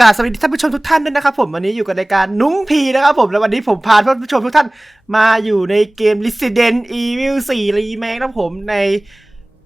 กราบสวัสดีท่านผู้ชมทุกท่านด้วยนะครับผมวันนี้อยู่กับรายการนุ้งพีนะครับผมแล้ววันนี้ผมพาท่านผู้ชมทุกท่านมาอยู่ในเกม Resident Evil 4 Remake นะครับผมใน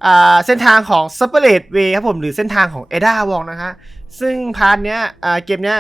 อ่าเส้นทางของ s u p e r a t e Way ครับผมหรือเส้นทางของ Ada Wong นะฮะซึ่งพาร์ทเนี้ยอ่าเกมเนี้ย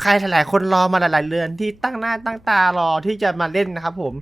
ใครหลายๆคนรอมาหลายๆเดือนที่ตั้งหน้าตั้งตารอที่จะมาเล่นนะครับผม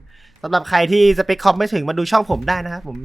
สำหรับใครที่สเปคคอมไม่ถึงมาดูช่องผมได้นะครับผม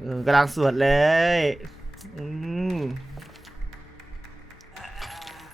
เออกำลังสวดเลยอืม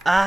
อ่า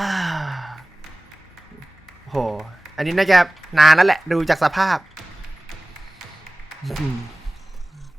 โห อันนี้น่าจะนานแล้วแหละ ดูจากสภาพ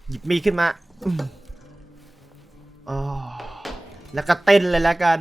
หยิบมีดขึ้นมาอ๋อแล้วก็เต้นเลยแล้วกัน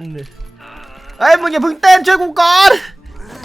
เอ้ย มึงอย่าเพิ่งเต้นช่วยกูก่อน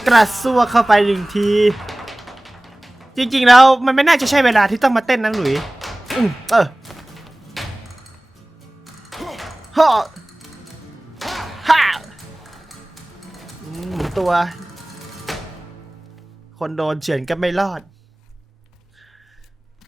กระซวกเข้าไปหนึ่งที จริงๆแล้วมันไม่น่าจะใช่เวลาที่ต้องมาเต้นนะหลุย อืมเออฮ่า หมุนตัว คนโดนเฉือนก็ไม่รอด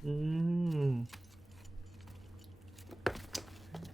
อืม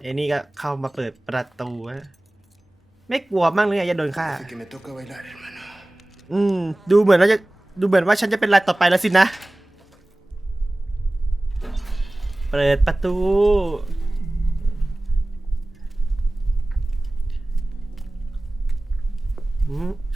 ไอ้นี่ก็เข้ามาเปิดประตูฮะไม่กลัวมั่งเลยไงจะโดนฆ่า que me toca bailar, hermano. อืม ดูเหมือนว่าจะดูเหมือนว่าฉันจะเป็นรายต่อไปแล้วสินะ เปิดประตู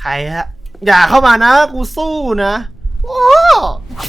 ใครฮะ อย่าเข้ามานะ กูสู้นะโอ้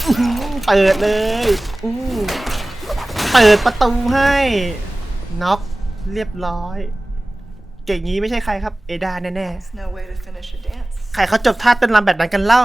อื้อหือเปิดเลยอืมเปิดประตูให้ น็อกเรียบร้อย เก่งงี้ไม่ใช่ใครครับ เอดาแน่ There's no way to finish a dance. ๆใครเขาจบท่าเต้นรำแบบนั้นกันเล่า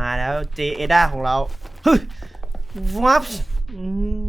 มาแล้วเจเอดาของเราเฮ้ยวับอืม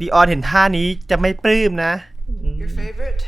ดีออนเห็นท่านี้จะไม่ปลื้มนะอืม Your favorite,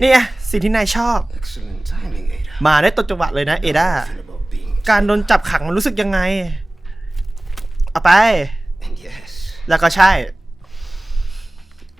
I believe. เนี่ยสิ่งที่นายชอบ Excellent timing, Ada. มาได้ต้นจังหวะเลยนะเอดา Feel about being การโดนจับขังมันรู้สึกยังไง เอาไป and yes, แล้วก็ใช่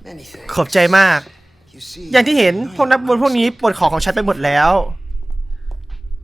many things. ขอบใจมาก You see, อย่างที่เห็นพวกนักบวชพวกนี้ปวดของของฉันไปหมดแล้ว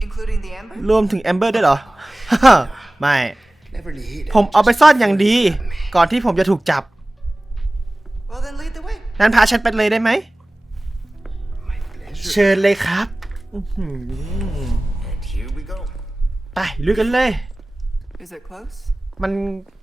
Including the amber? รวมถึงแอมเบอร์ด้วยเหรอ ไม่ cleverly hidden. ผมเอาไปซ่อนอย่างดี ก่อนที่ผมจะถูกจับ Well, then lead the way. นั้นพาฉันไปเลยได้ไหม My pleasure. เชิญเลยครับอื้อหือ And here we go. ไปลุยกันเลย Is it close? มัน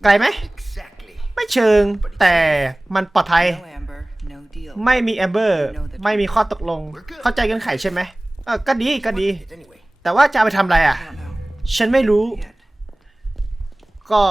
ไกลไหม Exactly. ไม่เชิง แต่มันปลอดภัย No amber, no deal. ไม่มีแอมเบอร์ ไม่มีข้อตกลง เข้าใจกันไขใช่ไหมเออก็ดีก็ดี It anyway. แต่ว่าจะเอาไปทำอะไรอะ I don't know ฉันไม่รู้ yet. ก็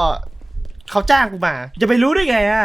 เขาจ้างกูมา จะไปรู้ได้ไงอะ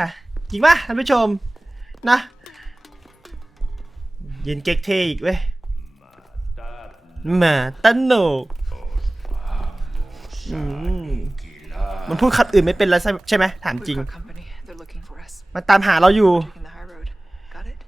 จริงป่ะท่านผู้ชม นะ ยืนเก๊กเทอีกเว้ยมาตันโหนกอืมมันพูดคำอื่นไม่เป็นแล้วใช่ใช่ไหมถามจริง We've got company. They're looking for us. มันตามหาเราอยู่ Taking the high road. Got it?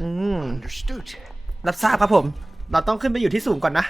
อืม Understood. รับทราบครับผม เราต้องขึ้นไปอยู่ที่สูงก่อนนะ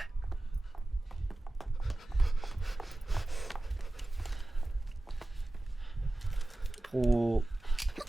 ถูก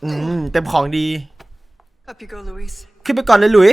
อืม เต็มของดี Up you go, Luis. ขึ้นไปก่อนเลยหลุย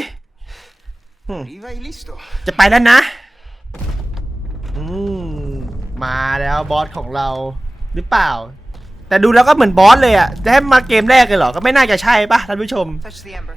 Arriba y listo. จะไปแล้วนะ อืมมาแล้วบอสของเราหรือเปล่า แต่ดูแล้วก็เหมือนบอสเลยอะจะให้มาเกมแรกเลยเหรอ ก็ไม่น่าจะใช่ปะท่านผู้ชม Touch the amber.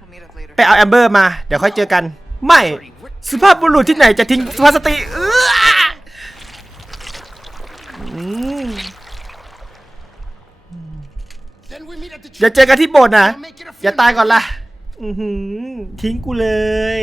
We'll meet up later. ไปเอาแอมเบอร์มา เดี๋ยวค่อยเจอกัน ไม่ สุภาพบุรุษที่ไหนจะทิ้งสุภาพสตรีเอออืม Then we meet at the เดี๋ยว church. เจอกันที่โบสถ์นะ I'll make it a อย่าตายก่อนล่ะ อือหือทิ้งกูเลย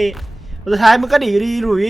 สุดท้ายมึงก็หนีดีหลุย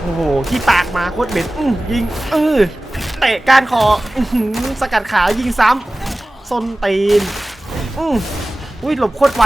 โอ้โหที่ปากมาโคตรเหม็นอื้อยิงเออเตะก้านคออื้อหือสกัดขายิงซ้ำส้นตีนอืออุ้ยหลบโคตรไว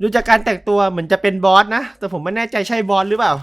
ดูจากการแต่งตัวเหมือนจะเป็นบอสนะ แต่ผมไม่แน่ใจใช่บอสหรือเปล่า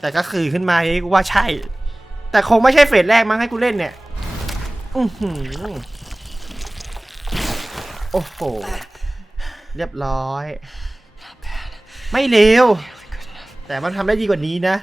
แต่ก็คือขึ้นมาเองว่าใช่ แต่คงไม่ใช่เฟสแรกมั้งให้กูเล่นเนี่ย อือหือโอ้โห เรียบร้อย ไม่เลว แต่มันทำได้ดีกว่านี้นะ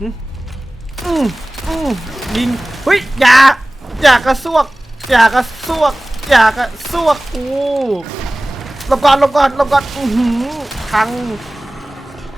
อืมอืมอืมยิงเฮ้ยอย่าอย่ากระซวกอย่ากระซวกอย่ากระซวกกูหลบก่อนหลบก่อนหลบก่อนอือหือพัง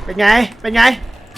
เป็นไง เป็นไง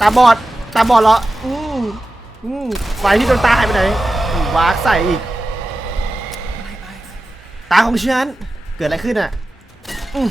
ตาบอด ตาบอดเหรอ อืม อืมไฟที่โดนตาหายไปไหนอืมวากใส่อีก ตาของฉันเกิดอะไรขึ้นอะอืม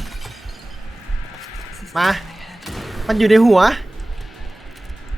มา มันอยู่ในหัว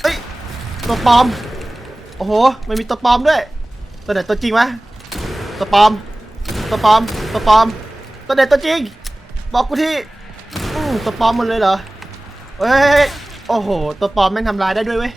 เอ้ยตัวปลอม โอ้โห มันมีตัวปลอมด้วย ตัวไหนตัวจริงวะตัวปลอม ตัวปลอม ตัวปลอม ตัวไหนตัวจริง บอกกูที่อืมตัวปลอมหมดเลยเหรอเฮ้ย โอ้โห ตัวปลอมแม่งทำลายได้ด้วยเว้ย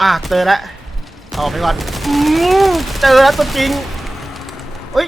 อะเจอแล้วออกไปก่อนอืมเจอแล้วตัวจริงเฮ้ย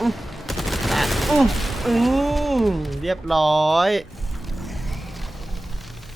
อืมอืมเรียบร้อย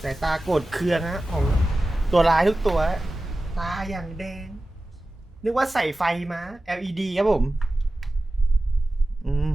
สายตาโกรธเคืองฮะของตัวร้ายทุกตัว ตาอย่างแดง นึกว่าใส่ไฟมา LED ครับผม อืม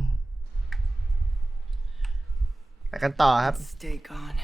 ไปกันต่อครับ Stay gone.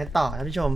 กันต่อท่านผู้ชม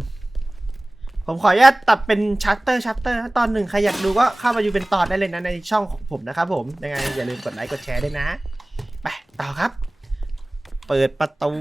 ผมขออนุญาตตัดเป็นชัตเตอร์ชัตเตอร์ตอนหนึ่งใครอยากดูก็เข้ามาดูเป็นตอนได้เลยนะในช่องของผมนะครับผมยังไงอย่าลืมกดไลค์กดแชร์ด้วยนะ ไปต่อครับ เปิดประตู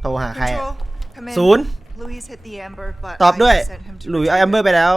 โทรหาใครอะ Control, come in. ศูนย์ Louise hit the amber, but ตอบด้วย I sent him to หลุยเอา retrieve แอมเบอร์ไปแล้ว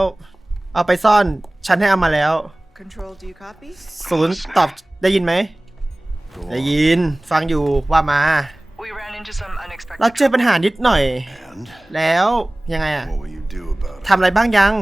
เอาไปซ่อน ฉันให้เอามาแล้ว it. Control, do you copy? ศูนย์ตอบได้ยินไหม Go ได้ on. ยินฟังอยู่ว่ามา We ran into some unexpected เราเจอปัญหานิดหน่อย And แล้วยังไงอะ what will you do about it? ทำอะไรบ้างยัง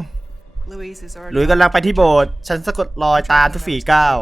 Louise is หลุย already กำลังไปที่โบสถ์ฉันสะกดรอยตามทุกฝีก้าว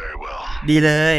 Very well. ดีเลย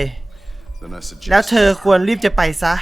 Then I suggest แล้วเธอควรรีบจะไปซะ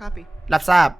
Copy. รับทราบ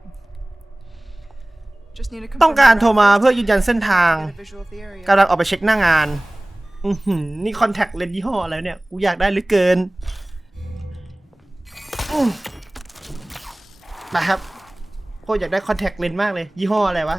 Just need to ต้อง confirm การ the โทรมา route เพื่อยืนยันเส้นทาง first. Get a visual of the area. กำลังออกไปเช็คหน้างานอือหือนี่คอนแทคเลนส์ยี่ห้ออะไรเนี่ย กูอยากได้เหรือเกินอื มนะครับโคตรอยากได้คอนแทคเลนส์มากเลย ยี่ห้ออะไรวะ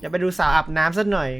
อยากไปดูสาวอาบน้ำสักหน่อย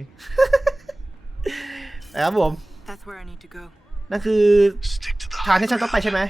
นะครับผม That's where I need to go. นั่นคือ stick to the ทาง high ที่ฉันต้องไป ground. ใช่ไหม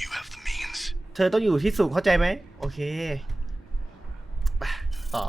You have the means. เธอต้องอยู่ที่สูงเข้าใจไหม โอเคไปต่อ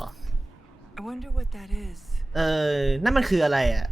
I wonder what that is. เออ นั่นมันคืออะไรอะ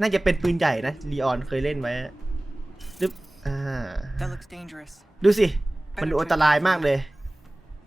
น่าจะเป็นปืนใหญ่นะลีออนเคยเล่นไว้ดึบอ่า That looks dangerous. ดูสิ มันดูอันตรายมากเลย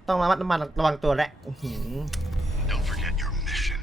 ต้องระมัดระวังระวังตัวและอื้อหือ Don't forget your mission.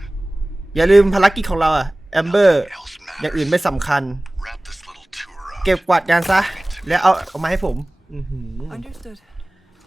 อย่าลืมภารกิจของเราอะแอมเบอร์ Else อย่างอื่น matters. ไม่สำคัญ Wrap this little tour up. เก็บกวาดงานซะ แล้วเอาเอามาให้ผม อื้อหือ Understood.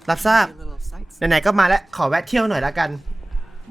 รับทราบ Maybe a little sights. ไหนๆก็มาแล้ว ขอแวะเที่ยวหน่อยละกัน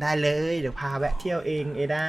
ได้เลย เดี๋ยวพาแวะเที่ยวเองเอด้า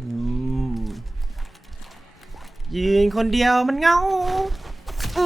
อืมยืนคนเดียวมันเหงาอื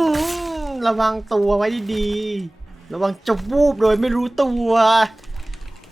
มระวังตัวไว้ดีๆ ระวังจะวูบโดยไม่รู้ตัว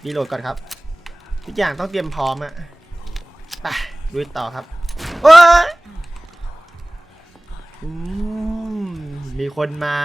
รีโหลดก่อนครับ ทุกอย่างต้องเตรียมพร้อมอะไปลุยต่อครับเอ้ยอืมมีคนมา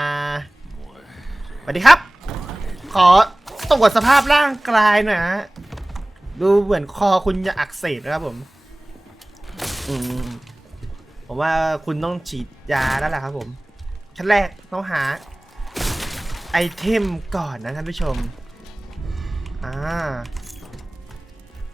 สวัสดีครับ ขอตรวจสภาพร่างกายหน่อยฮะดูเหมือนคอคุณจะอักเสบนะครับผม อืมผมว่าคุณต้องฉีดยาแล้วล่ะครับผมชั้นแรกต้องหา ไอเทมก่อนนะท่านผู้ชมอ่า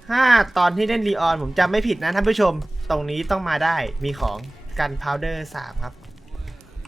ถ้าตอนที่เล่นรีออนผมจำไม่ผิดนะท่านผู้ชม ตรงนี้ต้องมาได้มีของกันพาวเดอร์สามครับ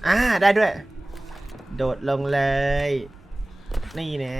อ่าได้ด้วย โดดลงเลย นี่แน่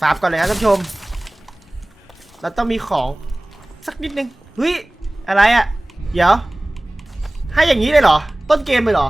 ฝาบก่อนเลยครับท่านผู้ชม เราต้องมีของสักนิดนึงเฮ้ย อะไรอะ่ะ เดี๋ยว ให้อย่างนี้เลยเหรอ ต้นเกมเลยเหรอ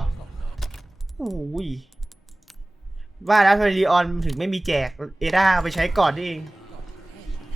โอ้ยว่าแล้วทำไมรีออนถึงไม่มีแจกเอด้าไปใช้ก่อนนี่เอง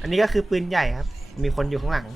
อันนี้ก็คือปืนใหญ่ครับ มีคนอยู่ข้างหลัง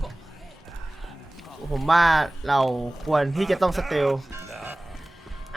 ผมว่าเราควรที่จะต้องสเตล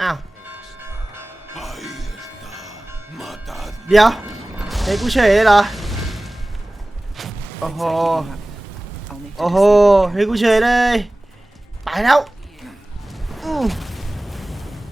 อ้าว เดี๋ยวเฮ้ยกูเฉยเลยเหรอ โอ้โห โอ้โหเฮ้ยกูเฉยเลยไปแล้ว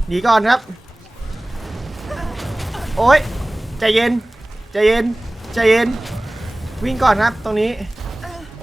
หนีก่อนครับ โอ้ยใจเย็นใจเย็นใจเย็น วิ่งก่อนครับตรงนี้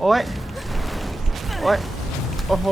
โอ้ยโอ้ยโอ้โห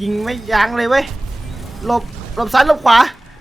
ยิงไม่ยั้งเลยเว้ยหลบหลบซ้ายหลบขวา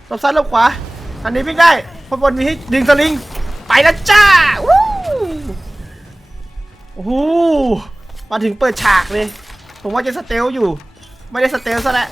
หลบซ้ายหลบขวา อันนี้วิ่งได้พอบนมีให้ดึงสลิง ไปแล้วจ้าวู้โอ้โห มาถึงเปิดฉากเลย ผมว่าจะสเตลอยู่ ไม่ได้สเตลซะแล้ว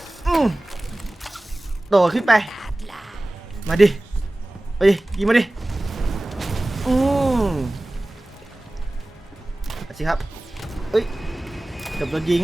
โดดขึ้นไป มาดิไปดิยิงมาดิอืมเอาสิครับเอ้ยเกือบโดนยิง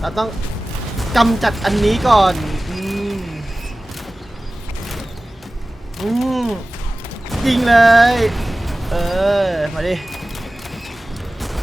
เราต้องกำจัดอันนี้ก่อนอืมอืมยิงเลย เออ มาดิ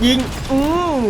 ยิง อืม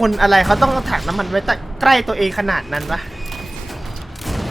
คนอะไรเขาต้องเอาถังน้ำมันไว้แต่ใกล้ตัวเองขนาดนั้นวะ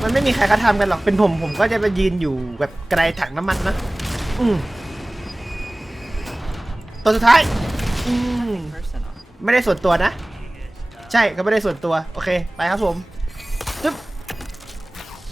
มันไม่มีใครเขาทำกันหรอกเป็นผมผมก็จะไปยืนอยู่แบบไกลถังน้ำมันนะอืมตัวสุดท้ายอืมไม่ได้ส่วนตัวนะ ใช่ก็ไม่ได้ส่วนตัว โอเค ไปครับผมจึ๊บ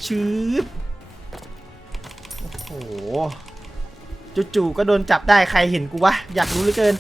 ชืบโอ้โหจู่ๆก็โดนจับได้ใครเห็นกูวะ อยากรู้เหลือเกิน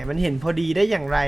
มมันเห็นพอดีได้อย่างไร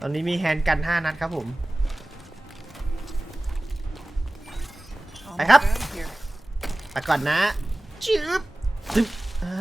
ตอนนี้มีแฮนด์กัน 5 นัดครับผม Almost up. out of here. ไปก่อนนะชืบจึ๊บอ่า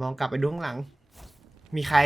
มองกลับไปดูข้างหลัง มีใคร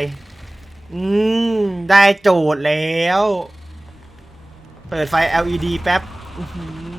อืม ได้โจทย์แล้ว เปิดไฟ LED แป๊บ อื้อหือ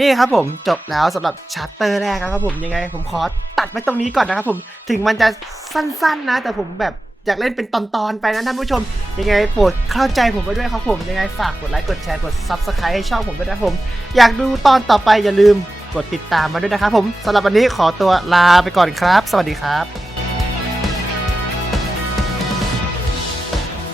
นี่ครับผมจบแล้วสำหรับชัตเตอร์แรกครับผมยังไง ผมขอตัดไว้ตรงนี้ก่อนนะครับผมถึงมันจะสั้นๆนะ แต่ผมแบบอยากเล่นเป็นตอนๆไปนะท่านผู้ชม ยังไงโปรดเข้าใจผมไว้ด้วยครับผมยังไงฝากกดไลค์กดแชร์กด Subscribe ให้ช่องผมด้วยนะผม อยากดูตอนต่อไปอย่าลืมกดติดตามมาด้วยนะครับผมสำหรับวันนี้ขอตัวลาไปก่อนครับ สวัสดีครับ